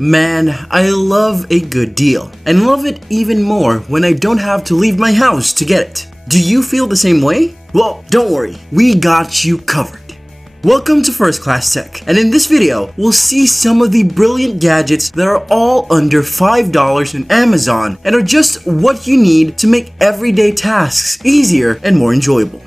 Man, I love a good deal, and love it even more when I don't have to leave my house to get it. Do you feel the same way? Well, don't worry, we got you covered. Welcome to First Class Tech, and in this video, we'll see some of the brilliant gadgets that are all under $5 on Amazon and are just what you need to make everyday tasks easier and more enjoyable.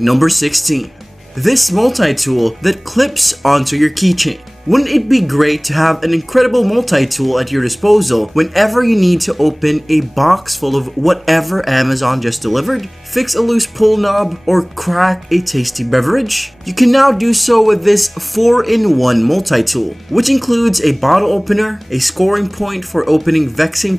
Number 16. This multi-tool that clips onto your keychain. Wouldn't it be great to have an incredible multi-tool at your disposal whenever you need to open a box full of whatever Amazon just delivered, fix a loose pull knob, or crack a tasty beverage? You can now do so with this 4-in-1 multi-tool, which includes a bottle opener, a scoring point for opening vexing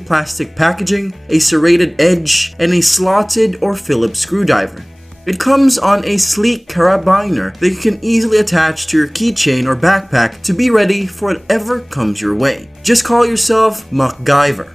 plastic packaging, a serrated edge, and a slotted or Phillips screwdriver. It comes on a sleek carabiner that you can easily attach to your keychain or backpack to be ready for whatever comes your way. Just call yourself MacGyver.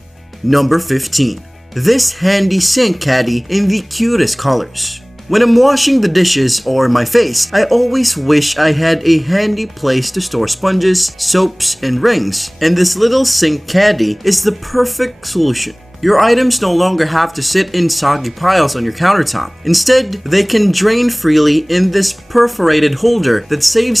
Number 15. This handy sink caddy in the cutest colors. When I'm washing the dishes or my face, I always wish I had a handy place to store sponges, soaps, and rings, and this little sink caddy is the perfect solution. Your items no longer have to sit in soggy piles on your countertop. Instead, they can drain freely in this perforated holder that saves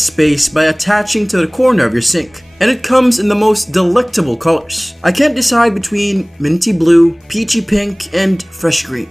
space by attaching to the corner of your sink. And it comes in the most delectable colors. I can't decide between minty blue, peachy pink, and fresh green.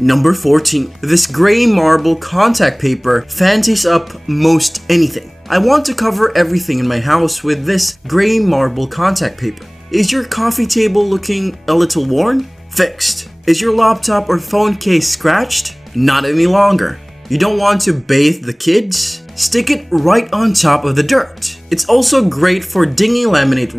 Number 14. This gray marble contact paper fancies up most anything. I want to cover everything in my house with this gray marble contact paper. Is your coffee table looking a little worn? Fixed. Is your laptop or phone case scratched? Not any longer. You don't want to bathe the kids? Stick it right on top of the dirt. It's also great for dingy laminate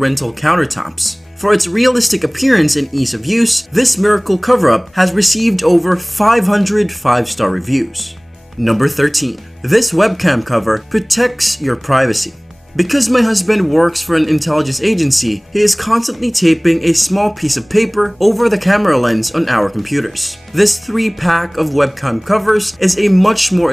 rental countertops. For its realistic appearance and ease of use, this miracle cover-up has received over 500 5-star reviews. Number 13. This webcam cover protects your privacy. Because my husband works for an intelligence agency, he is constantly taping a small piece of paper over the camera lens on our computers. This 3-pack of webcam covers is a much more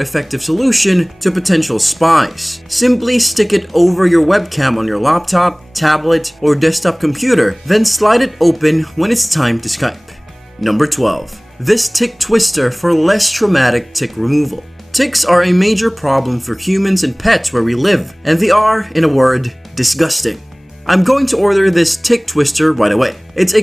effective solution to potential spies. Simply stick it over your webcam on your laptop, tablet, or desktop computer, then slide it open when it's time to Skype. Number 12. This tick twister for less traumatic tick removal. Ticks are a major problem for humans and pets where we live, and they are, in a word, disgusting. I'm going to order this tick twister right away. It's a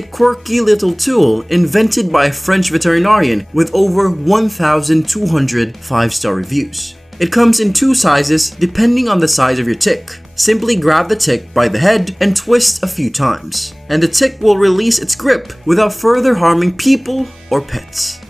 quirky little tool invented by a French veterinarian with over 1,200 5-star reviews. It comes in two sizes depending on the size of your tick. Simply grab the tick by the head and twist a few times, and the tick will release its grip without further harming people or pets.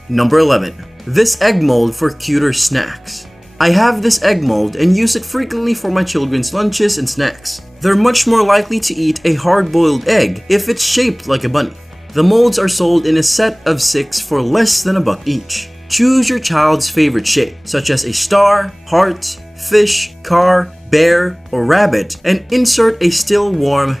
Number 11 this egg mold for cuter snacks. I have this egg mold and use it frequently for my children's lunches and snacks. They're much more likely to eat a hard-boiled egg if it's shaped like a bunny. The molds are sold in a set of 6 for less than a buck each. Choose your child's favorite shape, such as a star, heart, fish, car, bear, or rabbit, and insert a still warm,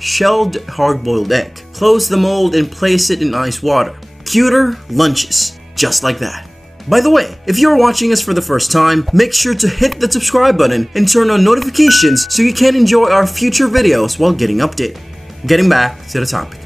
shelled hard-boiled egg. Close the mold and place it in ice water. Cuter lunches, just like that. By the way, if you're watching us for the first time, make sure to hit the subscribe button and turn on notifications so you can enjoy our future videos while getting updated. Getting back to the topic.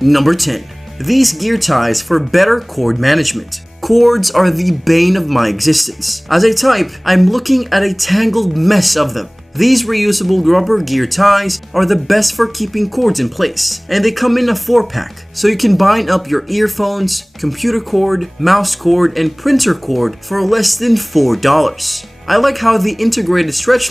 Number 10. These gear ties for better cord management. Cords are the bane of my existence. As I type, I'm looking at a tangled mess of them. These reusable rubber gear ties are the best for keeping cords in place, and they come in a 4-pack, so you can bind up your earphones, computer cord, mouse cord, and printer cord for less than $4. I like how the integrated stretch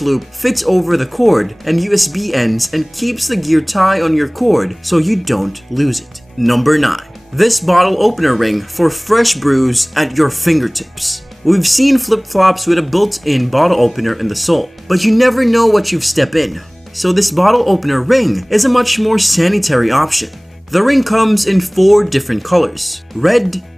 loop fits over the cord and USB ends and keeps the gear tie on your cord so you don't lose it. Number 9. This bottle opener ring for fresh brews at your fingertips. We've seen flip-flops with a built-in bottle opener in the sole, but you never know what you've stepped in. So this bottle opener ring is a much more sanitary option. The ring comes in four different colors, red,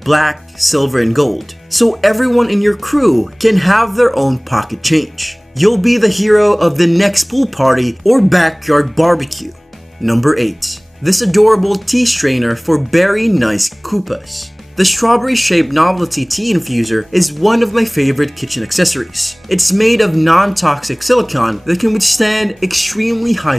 black, silver, and gold, so everyone in your crew can have their own pocket change. You'll be the hero of the next pool party or backyard barbecue. Number 8. This adorable tea strainer for very nice cuppas. The strawberry-shaped novelty tea infuser is one of my favorite kitchen accessories. It's made of non-toxic silicone that can withstand extremely high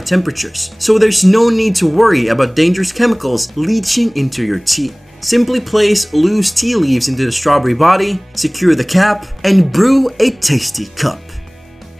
temperatures, so there's no need to worry about dangerous chemicals leaching into your tea. Simply place loose tea leaves into the strawberry body, secure the cap, and brew a tasty cup.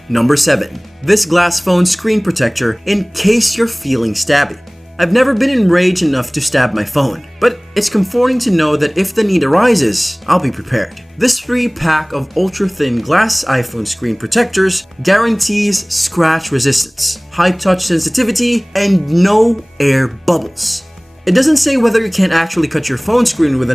Number 7. This glass phone screen protector in case you're feeling stabby. I've never been enraged enough to stab my phone, but it's comforting to know that if the need arises, I'll be prepared. This free pack of ultra-thin glass iPhone screen protectors guarantees scratch resistance, high touch sensitivity, and no air bubbles. It doesn't say whether you can actually cut your phone screen with a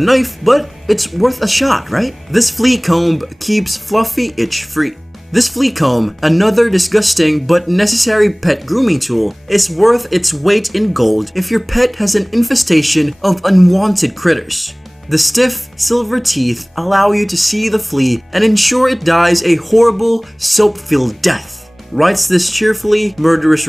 knife, but it's worth a shot, right? This flea comb keeps Fluffy itch free. This flea comb, another disgusting but necessary pet grooming tool, is worth its weight in gold if your pet has an infestation of unwanted critters. The stiff, silver teeth allow you to see the flea and ensure it dies a horrible, soap-filled death, writes this cheerfully murderous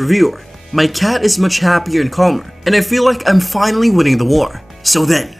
reviewer. My cat is much happier and calmer, and I feel like I'm finally winning the war. So then,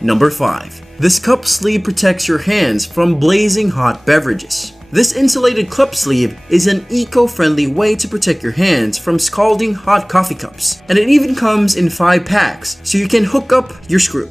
number 5. This cup sleeve protects your hands from blazing hot beverages. This insulated cup sleeve is an eco-friendly way to protect your hands from scalding hot coffee cups, and it even comes in 5 packs so you can hook up your screw.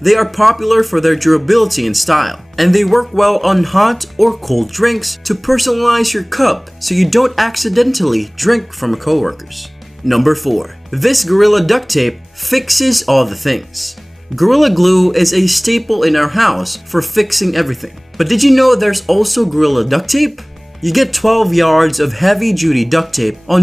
They are popular for their durability and style, and they work well on hot or cold drinks to personalize your cup so you don't accidentally drink from a coworker's. Number 4. This Gorilla Duct Tape fixes all the things. Gorilla Glue is a staple in our house for fixing everything. But did you know there's also Gorilla Duct Tape? You get 12 yards of heavy duty duct tape on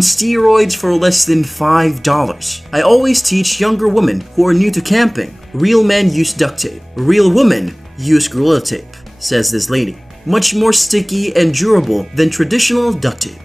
steroids for less than $5. I always teach younger women who are new to camping, real men use duct tape, real women use Gorilla Tape, says this lady. Much more sticky and durable than traditional duct tape.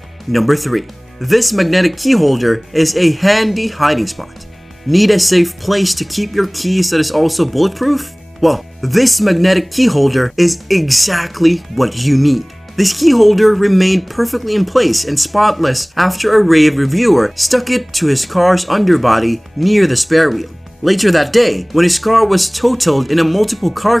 Number 3. This magnetic key holder is a handy hiding spot. Need a safe place to keep your keys that is also bulletproof? Well, this magnetic key holder is exactly what you need. This key holder remained perfectly in place and spotless after a rave reviewer stuck it to his car's underbody near the spare wheel. Later that day, when his car was totaled in a multiple car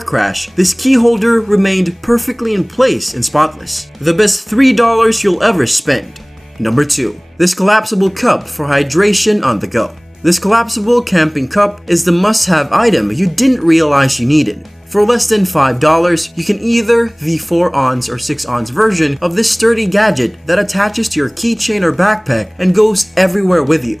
crash, this key holder remained perfectly in place and spotless. The best $3 you'll ever spend. Number 2. This collapsible cup for hydration on the go. This collapsible camping cup is the must-have item you didn't realize you needed. For less than $5, you can either the 4 ounce or 6 ounce version of this sturdy gadget that attaches to your keychain or backpack and goes everywhere with you.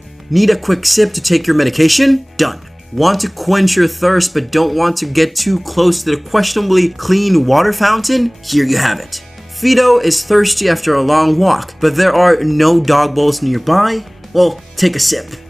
Need a quick sip to take your medication? Done. Want to quench your thirst but don't want to get too close to the questionably clean water fountain? Here you have it. Fido is thirsty after a long walk, but there are no dog bowls nearby? Well, take a sip.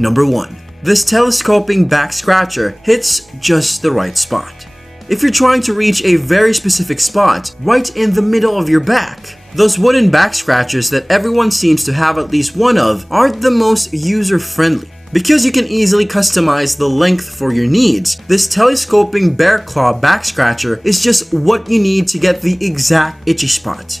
Number 1. This telescoping back scratcher hits just the right spot. If you're trying to reach a very specific spot, right in the middle of your back, those wooden back scratchers that everyone seems to have at least one of aren't the most user-friendly. Because you can easily customize the length for your needs, this telescoping bear claw back scratcher is just what you need to get the exact itchy spot.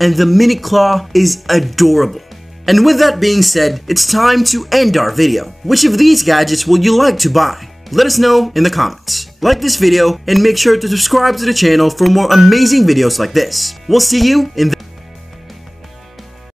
And the mini claw is adorable. And with that being said, it's time to end our video. Which of these gadgets would you like to buy? Let us know in the comments. Like this video and make sure to subscribe to the channel for more amazing videos like this. We'll see you in the